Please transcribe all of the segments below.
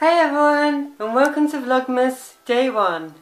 Hey everyone and welcome to Vlogmas Day 1.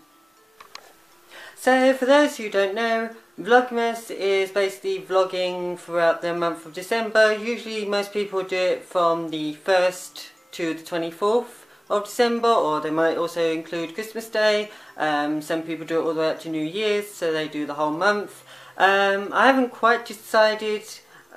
So for those who don't know, Vlogmas is basically vlogging throughout the month of December. Usually most people do it from the 1st to the 24th of December or they might also include Christmas Day. Um, some people do it all the way up to New Year's so they do the whole month. Um, I haven't quite decided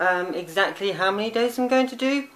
um, exactly how many days I'm going to do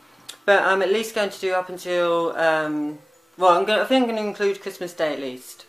but I'm at least going to do up until, um, well I'm going I think I'm going to include Christmas Day at least.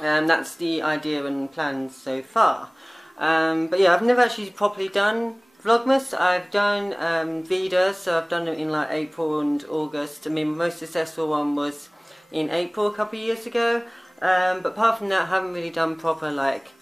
Um, that's the idea and plans so far. Um, but yeah, I've never actually properly done Vlogmas. I've done um, VEDA, so I've done it in like April and August. I mean, my most successful one was in April a couple of years ago. Um, but apart from that, I haven't really done proper like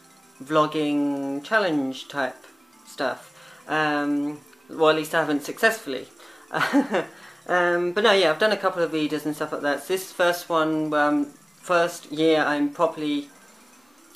vlogging challenge type stuff. Um, well, at least I haven't successfully. um, but no, yeah, I've done a couple of readers and stuff like that. So this first one, um, first year I'm properly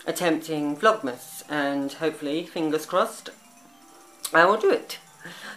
attempting Vlogmas, and hopefully, fingers crossed, I will do it.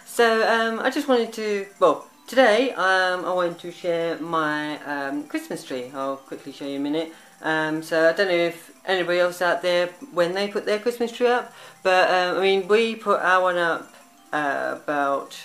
So um, I just wanted to, well, today um, I wanted to share my um, Christmas tree. I'll quickly show you in a minute. Um, so I don't know if anybody else out there when they put their Christmas tree up, but um, I mean we put our one up uh, about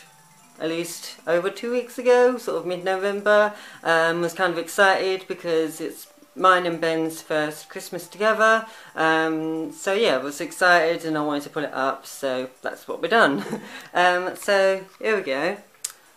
at least over two weeks ago, sort of mid-November. Um, was kind of excited because it's mine and Ben's first Christmas together. Um, so yeah, I was excited and I wanted to put it up, so that's what we've done. um, so here we go.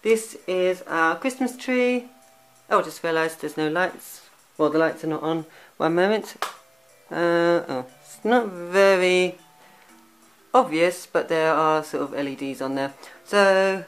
This is our Christmas tree. Oh, I just realised there's no lights. Well, the lights are not on. One moment. Uh, oh, it's not very obvious, but there are sort of LEDs on there. So,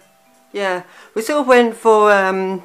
yeah, we sort of went for um,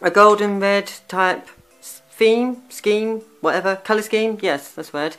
a golden red type theme, scheme, whatever, colour scheme, yes, that's word.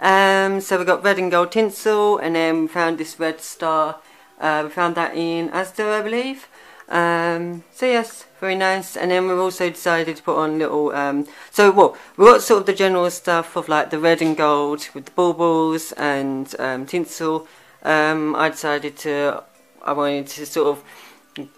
Um, so we got red and gold tinsel, and then we found this red star, uh, we found that in Asda, I believe. Um, so yes, very nice. And then we've also decided to put on little, um, so well, we got sort of the general stuff of like the red and gold with the baubles and um, tinsel. Um, I decided to, I wanted to sort of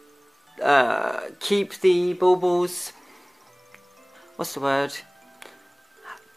uh, keep the baubles what's the word?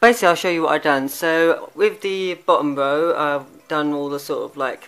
Basically, I'll show you what I've done. So, with the bottom row, I've done all the sort of like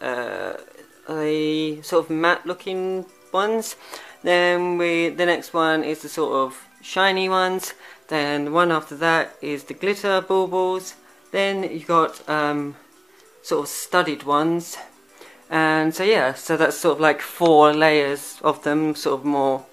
uh, a sort of matte looking ones. Then we, the next one is the sort of shiny ones. Then the one after that is the glitter baubles. Then you've got um, sort of studded ones. And so yeah, so that's sort of like four layers of them, sort of more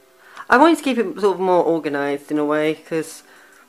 I wanted to keep it sort of more organised in a way because,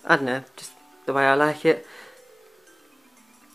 I don't know, just the way I like it.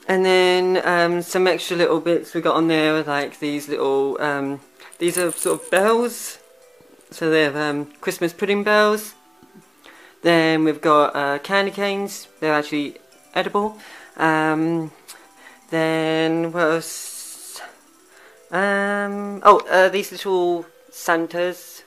And then um, some extra little bits we got on there like these little, um, these are sort of bells. So they're um, Christmas pudding bells. Then we've got uh, candy canes, they're actually edible. Um, then what else? Um, oh, uh, these little Santas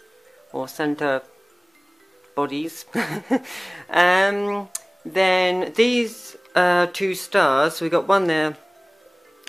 or Santa bodies. um, then these uh, two stars, we got one there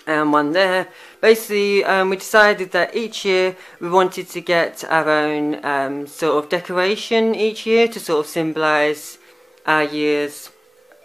and one there. Basically, um, we decided that each year we wanted to get our own um, sort of decoration each year to sort of symbolise our years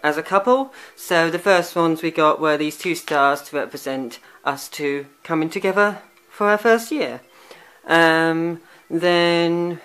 as a couple. So the first ones we got were these two stars to represent us two coming together for our first year. Um, then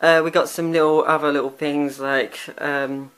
uh, we got some little other little things like um,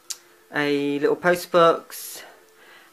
a little post box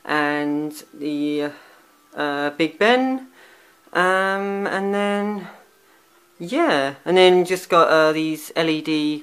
and the uh, Big Ben um, and then yeah and then just got uh, these LED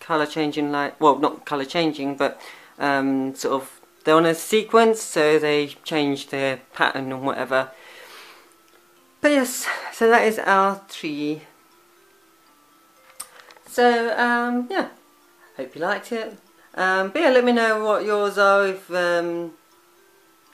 colour changing light well not colour changing but um, sort of they're on a sequence so they change their pattern and whatever but yes so that is our tree so, um, yeah, hope you liked it. Um, but yeah, let me know what yours are if, um,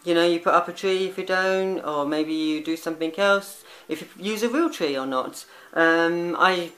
you know, you put up a tree if you don't, or maybe you do something else, if you use a real tree or not. Um, I,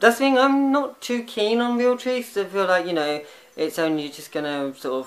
that's the thing, I'm not too keen on real trees, I feel like, you know, it's only just going to sort of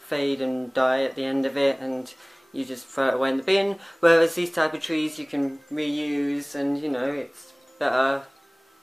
fade and die at the end of it, and you just throw it away in the bin. Whereas these type of trees you can reuse, and, you know, it's better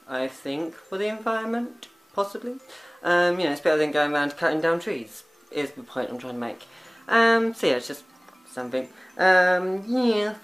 I think, for the environment. possibly. Um, you know, it's better than going around cutting down trees, is the point I'm trying to make. Um, so yeah, it's just something. Um, yeah.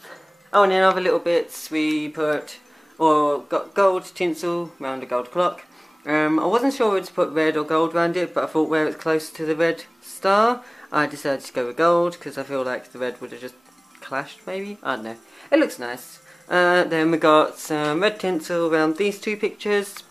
Oh, and then other little bits we put, or got gold tinsel around a gold clock. Um, I wasn't sure whether to put red or gold around it, but I thought where it's close to the red star, I decided to go with gold because I feel like the red would have just clashed maybe. I don't know. It looks nice. Uh, then we got some red tinsel around these two pictures.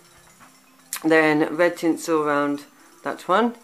Then red tinsel around that one.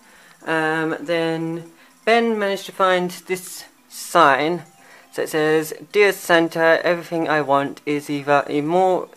Um, then Ben managed to find this sign. So it says, Dear Santa, everything I want is either immortal.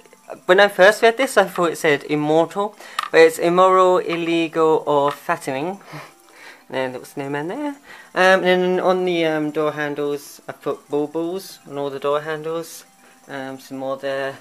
When I first read this, I thought it said immortal, but it's immoral, illegal, or fattening. and then no man there. Um, and then on the um, door handles, I put baubles on all the door handles. Um, some more there.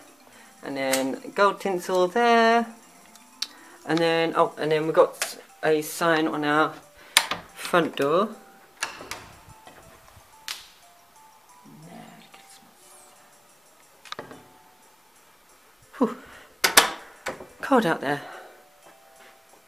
And then gold tinsel there. And then, oh, and then we got a sign on our front door. Cold out there.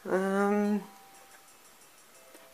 Um,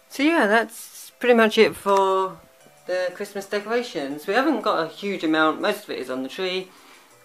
so yeah, that's pretty much it for the Christmas decorations. We haven't got a huge amount, most of it is on the tree.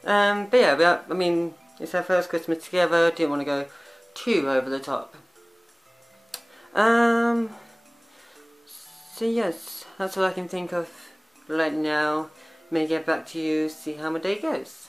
Um, but yeah, are, I mean, it's our first Christmas together, didn't want to go too over the top. Um, so yes, that's all I can think of right now. May get back to you, see how my day goes.